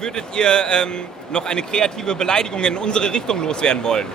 Würdet ihr ähm, noch eine kreative Beleidigung in unsere Richtung loswerden wollen?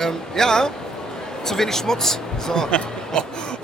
Ähm, ja, zu wenig Schmutz. So.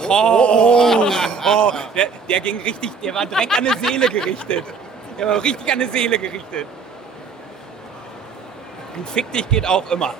Oh, oh, der, der ging richtig, der war direkt an eine Seele gerichtet. Der war richtig an eine Seele gerichtet. Und fick dich geht auch immer.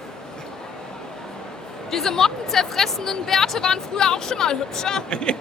Diese mottenzerfressenen Bärte waren früher auch schon mal hübscher.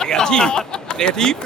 Kreativ. Kreativ.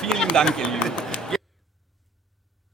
Vielen lieben Dank, ihr Lieben.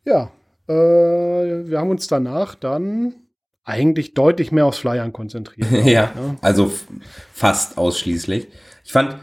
Ja, äh, wir haben uns danach dann eigentlich deutlich mehr aufs Flyern konzentriert. ja, also f- fast ausschließlich. Ich fand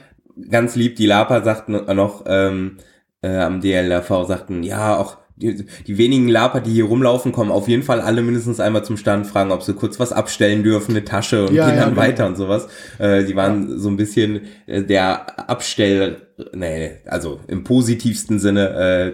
ganz lieb, die Lapa sagten noch ähm, äh, am DLRV, sagten, ja, auch die, die wenigen Laper, die hier rumlaufen, kommen auf jeden Fall alle mindestens einmal zum Stand, fragen, ob sie kurz was abstellen dürfen, eine Tasche und Ja, gehen ja, dann genau. weiter und sowas. Äh, die waren so ein bisschen äh, der Abstell, nee, also im positivsten Sinne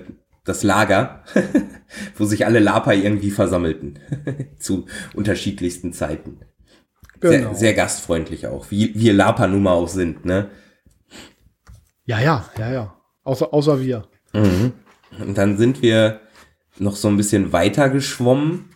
äh, das Lager, wo sich alle Laper irgendwie versammelten zu unterschiedlichsten Zeiten. Genau. Sehr, sehr gastfreundlich auch, wie wir Lapa nun mal auch sind, ne? Ja, ja, ja, ja. Außer, außer wir. Mhm. Und dann sind wir noch so ein bisschen weiter geschwommen,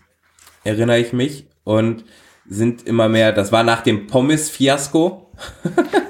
erinnere ich mich, und sind immer mehr, das war nach dem Pommes-Fiasko.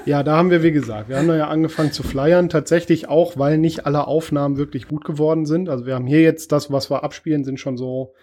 Ja, da haben wir, wie gesagt, wir haben da ja angefangen zu flyern. Tatsächlich auch, weil nicht alle Aufnahmen wirklich gut geworden sind. Also wir haben hier jetzt das, was wir abspielen, sind schon so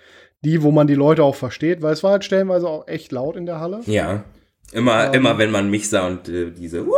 die, wo man die Leute auch versteht, weil es war halt stellenweise auch echt laut in der Halle. Ja, immer, Ähm. immer wenn man mich sah und äh, diese Wuhu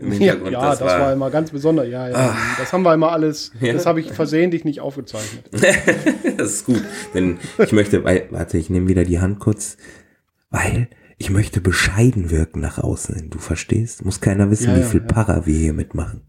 im Ja, Hintergrund, ja das, war, immer ganz besonders. Ja, ja. Ah. Das haben wir immer alles, Ja. das habe ich versehentlich nicht aufgezeichnet. das ist gut, denn ich möchte, warte, ich nehme wieder die Hand kurz, weil ich möchte bescheiden wirken nach außen hin, du verstehst? Muss keiner wissen, Ja, wie ja, viel ja. Para wir hier mitmachen.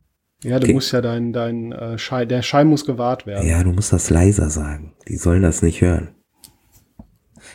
Ja, du Okay. musst ja dein, dein äh, Schein, der Schein muss gewahrt werden. Ja, du musst das leiser sagen. Die sollen das nicht hören.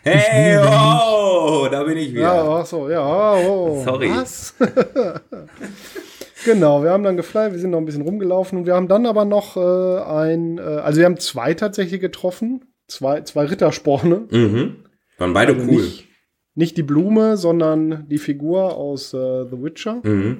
Hey, oh, da bin ich wieder. Ja, ach so, ja, oh, Sorry. Was? genau, wir haben dann geflyt, wir sind noch ein bisschen rumgelaufen und wir haben dann aber noch äh, ein, äh, also wir haben zwei tatsächlich getroffen, zwei, zwei Rittersporne. Mhm. Waren beide Also cool. Nicht, nicht die Blume, sondern die Figur aus äh, The Witcher. Mhm.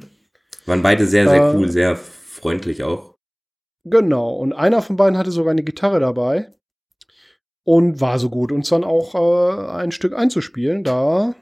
Waren beide sehr, sehr Äh, cool, sehr freundlich auch. Genau, und einer von beiden hatte sogar eine Gitarre dabei und war so gut, uns dann auch äh, ein Stück einzuspielen. Da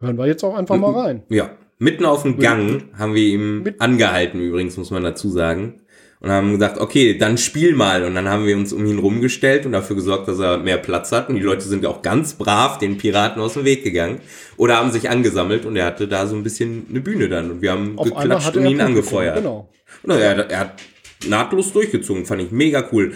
hören wir jetzt auch einfach mal rein. Ja, mitten auf dem Gang haben wir ihm angehalten, übrigens, muss man dazu sagen. Und haben gesagt, okay, dann spiel mal. Und dann haben wir uns um ihn rumgestellt und dafür gesorgt, dass er mehr Platz hat. Und die Leute sind auch ganz brav den Piraten aus dem Weg gegangen. Oder haben sich angesammelt und er hatte da so ein bisschen eine Bühne dann. Und wir haben Auf geklatscht und ihn angefeuert. genau. Und er, er hat nahtlos durchgezogen, fand ich mega cool.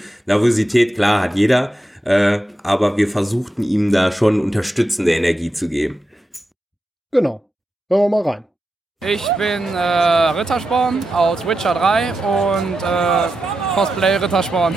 Nervosität, klar, hat jeder. Äh, aber wir versuchten ihm da schon unterstützende Energie zu geben. Genau. Hören wir mal rein. Ich bin äh, Rittersporn aus Witcher 3 und äh, Cosplay Rittersporn.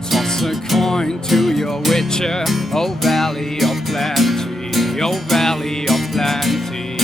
Toss a coin to your Witcher, oh Valley of Plenty, oh Valley of Plenty,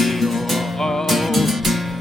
oh, oh.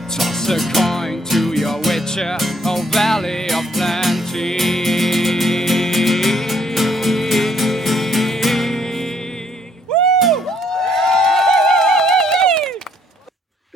Toss a coin to your Witcher, oh Valley of Plenty.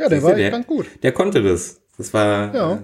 Ja, der war echt ganz gut. Der konnte das. Das war. Ja.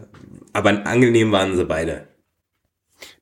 Aber angenehm waren sie beide.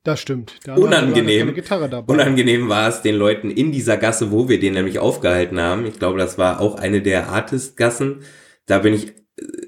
Das stimmt. Der leider Unangenehm. Unangenehm war es den Leuten in dieser Gasse, wo wir den nämlich aufgehalten haben. Ich glaube, das war auch eine der Artist-Gassen. Da bin ich,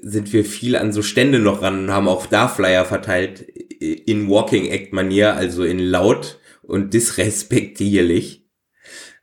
sind wir viel an so Stände noch ran und haben auch da Flyer verteilt in Walking Act Manier, also in laut und disrespektierlich.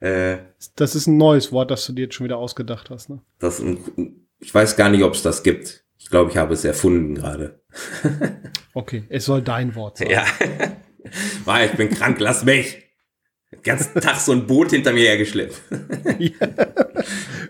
Äh, Das ist ein neues Wort, das du dir jetzt schon wieder ausgedacht hast. Ne? das, ich weiß gar nicht, ob es das gibt. Ich glaube, ich habe es erfunden gerade. Okay, es soll dein Wort sein. Ja. War, ich bin krank, lass mich. Den ganzen Tag so ein Boot hinter mir hergeschleppt.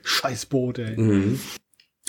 Scheißboot, ey. Mhm.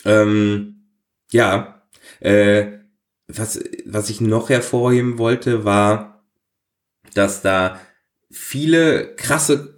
Ähm, ja. Äh, was, was ich noch hervorheben wollte, war, dass da viele krasse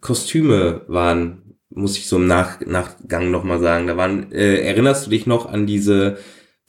Kostüme waren, muss ich so im Nach Nachgang nochmal sagen. Da waren, äh, erinnerst du dich noch an diese,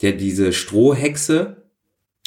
der, diese Strohhexe?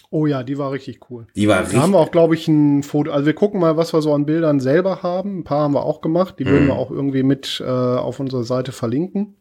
Oh ja, die war richtig cool. Die war Da richtig. haben wir auch, glaube ich, ein Foto. Also wir gucken mal, was wir so an Bildern selber haben. Ein paar haben wir auch gemacht. Die würden Mhm. wir auch irgendwie mit äh, auf unserer Seite verlinken.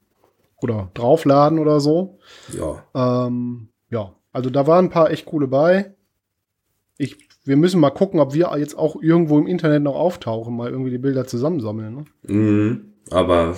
Oder draufladen oder so. Ja. Ähm, ja, also da waren ein paar echt coole bei. Ich, wir müssen mal gucken, ob wir jetzt auch irgendwo im Internet noch auftauchen, mal irgendwie die Bilder zusammensammeln. Ne? Mhm, aber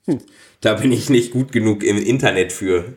da bin ich nicht gut genug im Internet für.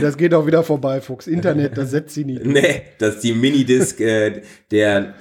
Das geht auch wieder vorbei, Fuchs. Internet, das setzt sie nie. durch. Nee, das ist die Minidisc äh, der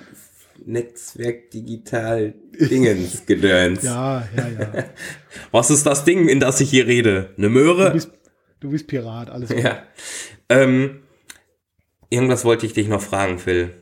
Netzwerk Digital Dingens Gedöns. Ja, ja, ja. Was ist das Ding, in das ich hier rede? Eine Du Möhre? bist, du bist Pirat, alles gut. Ja. Ähm, irgendwas wollte ich dich noch fragen, Phil.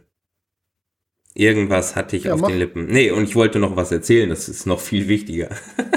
Irgendwas hatte ich Ja, auf mach. den Lippen. Nee, und ich wollte noch was erzählen, das ist noch viel wichtiger.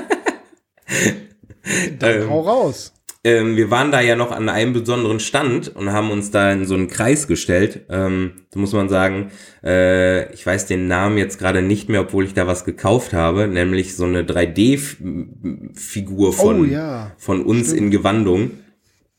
Dann Ähm, hau raus. ähm, wir waren da ja noch an einem besonderen Stand und haben uns da in so einen Kreis gestellt. Ähm, da muss man sagen, äh, ich weiß den Namen jetzt gerade nicht mehr, obwohl ich da was gekauft habe, nämlich so eine 3D-Figur von, Oh ja, von uns stimmt. in Gewandung.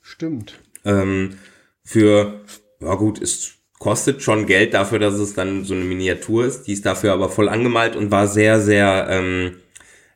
Stimmt. Ähm, für, ja gut, es kostet schon Geld dafür, dass es dann so eine Miniatur ist. Die ist dafür aber voll angemalt und war sehr, sehr, ähm,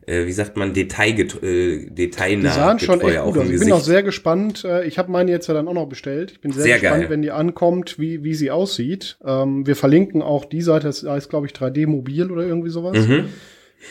äh, wie sagt man, detailget äh, Die detailnah. sahen schon echt gut aus. Ich bin auch sehr gespannt. Äh, Ich habe meine jetzt ja dann auch noch bestellt. Ich bin sehr, Sehr gespannt, geil. wenn die ankommt, wie, wie sie aussieht. Ähm, wir verlinken auch die Seite, das heißt, glaube ich, 3D Mobil oder irgendwie sowas. Mhm.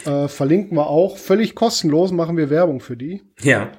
Äh, verlinken wir auch. Völlig kostenlos machen wir Werbung für die. Ja,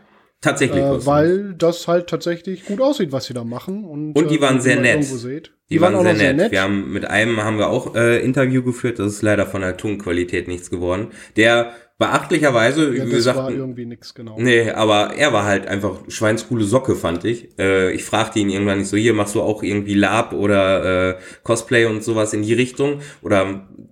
tatsächlich. Äh, weil das halt tatsächlich gut aussieht, was sie da machen. Und, Und die äh, waren wie sehr nett. Seht. Die, waren, auch sehr, noch nett. Wir haben mit einem haben wir auch äh, Interview geführt. Das ist leider von der Tonqualität nichts geworden. Der beachtlicherweise, ja, wie gesagt, war irgendwie nix, genau. Nee, aber er war halt einfach schweinscoole Socke, fand ich. Äh, ich fragte ihn irgendwann nicht so, hier machst du auch irgendwie Lab oder äh, Cosplay und sowas in die Richtung? Oder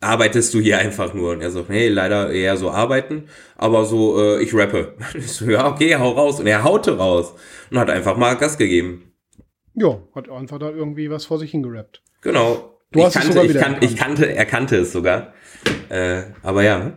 arbeitest du hier einfach nur? Und er sagt, nee, leider eher so arbeiten, aber so, äh, ich rappe. Ich so, ja, okay, hau raus. Und er haute raus und hat einfach mal Gas gegeben. Ja, hat einfach da irgendwie was vor sich hingerappt. Genau. Du hast ich es kannte, sogar ich, wieder kan ich kannte, er kannte es sogar. Äh, aber ja,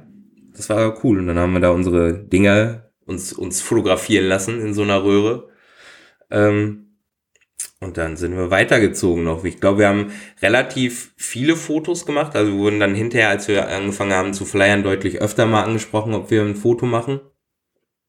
das war cool. Und dann haben wir da unsere Dinger uns, uns fotografieren lassen in so einer Röhre. Ähm, und dann sind wir weitergezogen noch. Ich glaube, wir haben relativ viele Fotos gemacht. Also wir wurden dann hinterher, als wir angefangen haben zu flyern, deutlich öfter mal angesprochen, ob wir ein Foto machen.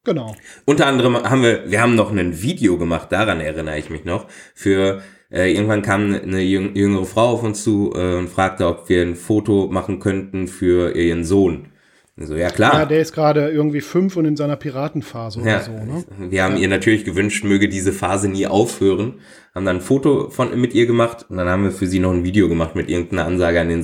Genau. Unter anderem haben wir, wir haben noch ein Video gemacht, daran erinnere ich mich noch, für, äh, irgendwann kam eine jüng- jüngere Frau auf uns zu äh, und fragte, ob wir ein Foto machen könnten für ihren Sohn. So, ja klar. Ja, der ist gerade irgendwie fünf und in seiner Piratenphase Ja, oder so, ne? Wir haben ihr natürlich gewünscht, möge diese Phase nie aufhören. Haben dann ein Foto von mit ihr gemacht und dann haben wir für sie noch ein Video gemacht mit irgendeiner Ansage an den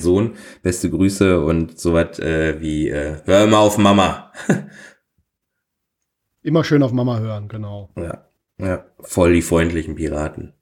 Sohn. Beste Grüße und so was äh, wie äh, Hör mal auf Mama. Immer schön auf Mama hören, genau. Ja, ja, voll die freundlichen Piraten.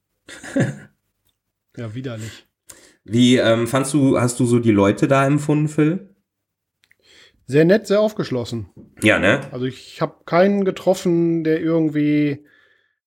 Ja, widerlich. Wie ähm, fandst du, hast du so die Leute da empfunden, Phil? Sehr nett, sehr aufgeschlossen. Ja, ne? Also ich habe keinen getroffen, der irgendwie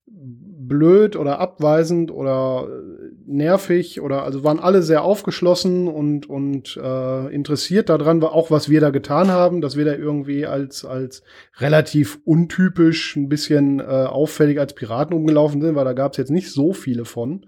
blöd oder abweisend oder äh, nervig oder also waren alle sehr aufgeschlossen und und äh, interessiert daran, war auch was wir da getan haben, dass wir da irgendwie als als relativ untypisch ein bisschen äh, auffällig als Piraten umgelaufen sind, weil da gab es jetzt nicht so viele von.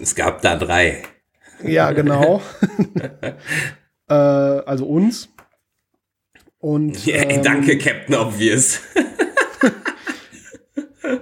Es gab da drei. Ja, genau. äh, also uns. Und ähm, Danke, Captain Obvious.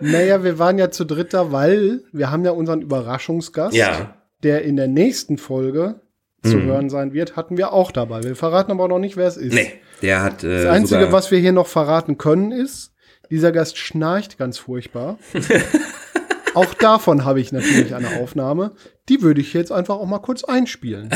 Naja, wir waren ja zu dritter, weil wir haben ja unseren Überraschungsgast, Ja. der in der nächsten Folge zu Mhm. hören sein wird, hatten wir auch dabei. Wir verraten aber noch nicht, wer es ist. Nee, der hat äh, Das Einzige, was wir hier noch verraten können, ist, dieser Gast schnarcht ganz furchtbar. auch davon habe ich natürlich eine Aufnahme. Die würde ich jetzt einfach auch mal kurz einspielen.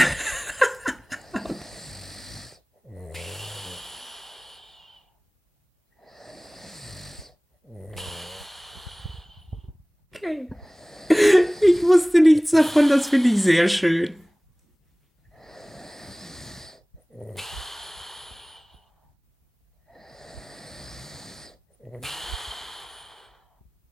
Ich wusste nichts davon, das finde ich sehr schön.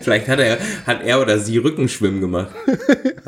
Vielleicht hat er, hat er oder sie Rückenschwimmen gemacht.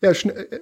Ja, äh,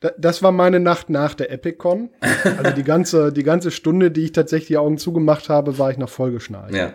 da- das war meine Nacht nach der EpicCon. Also die ganze, die ganze Stunde, die ich tatsächlich die Augen zugemacht habe, war ich noch vollgeschnallt. Ja.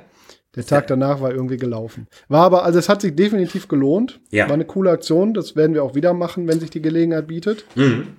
Der Tag danach war irgendwie gelaufen. War aber, also es hat sich definitiv gelohnt. Ja. War eine coole Aktion. Das werden wir auch wieder machen, wenn sich die Gelegenheit bietet. Mhm.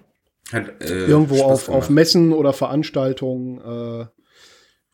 Hat, äh, Irgendwo auf, auf Messen oder Veranstaltungen äh,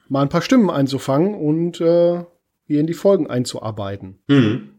mal ein paar Stimmen einzufangen und äh, hier in die Folgen einzuarbeiten. Mhm.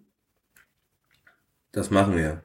Das machen wir.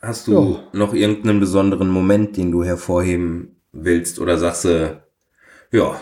Hast du Ja. noch irgendeinen besonderen Moment, den du hervorheben willst? Oder sagst du, ja,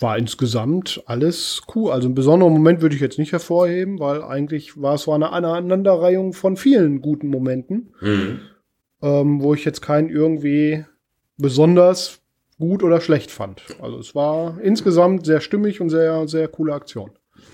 War insgesamt alles cool. Also einen besonderen Moment würde ich jetzt nicht hervorheben, weil eigentlich war es so eine Aneinanderreihung von vielen guten Momenten, mhm. ähm, wo ich jetzt keinen irgendwie besonders gut oder schlecht fand. Also es war insgesamt sehr stimmig und sehr, sehr coole Aktion.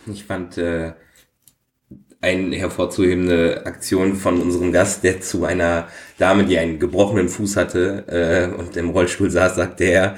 ich fand äh, eine hervorzuhebende Aktion von unserem Gast, der zu einer Dame, die einen gebrochenen Fuß hatte äh, und im Rollstuhl saß, sagte er,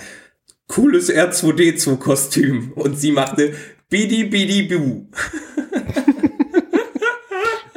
cooles R2D2-Kostüm. Und sie machte Bidi Bidi Bu.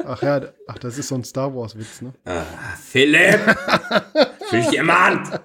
Ach ja, ach, das ist so ein Star Wars-Witz, ne? Ah, Philipp! Fühl dich ermahnt!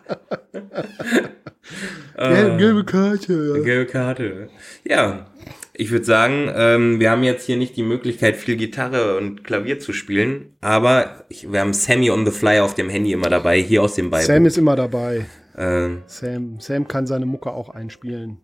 Gelbe, gelbe Karte. Ja. Gelbe Karte. Ja, ich würde sagen, ähm, wir haben jetzt hier nicht die Möglichkeit, viel Gitarre und Klavier zu spielen, aber ich, wir haben Sammy on the Fly auf dem Handy immer dabei, hier aus dem Bible. Sam ist immer dabei. Ähm, Sam, Sam kann seine Mucke auch einspielen. Im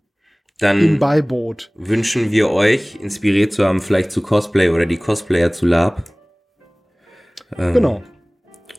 dann Beiboot. wünschen wir euch, inspiriert zu haben, vielleicht zu Cosplay oder die Cosplayer zu Lab. Ähm, Genau.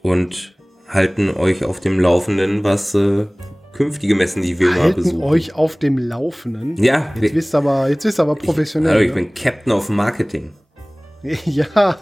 Und halten euch auf dem Laufenden, was äh, künftige Messen, die wir mal Halten besuchen. euch auf dem Laufenden. Ja, Jetzt wisst ihr aber, jetzt wisst aber professionell. Ich ne? bin Captain of Marketing. ja,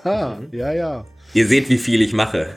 ja, ja. Ihr seht, wie viel ich mache.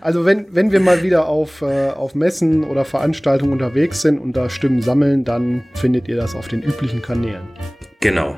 Also wenn, wenn wir mal wieder auf, äh, auf Messen oder Veranstaltungen unterwegs sind und da Stimmen sammeln, dann findet ihr das auf den üblichen Kanälen. genau.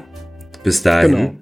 Bis dahin. Genau.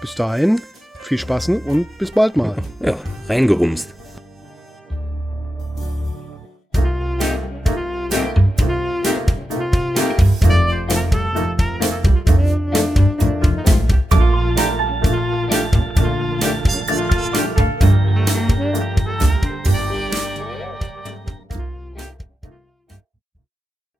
Bis dahin, viel Spaß und bis bald mal. Ja, reingerumst.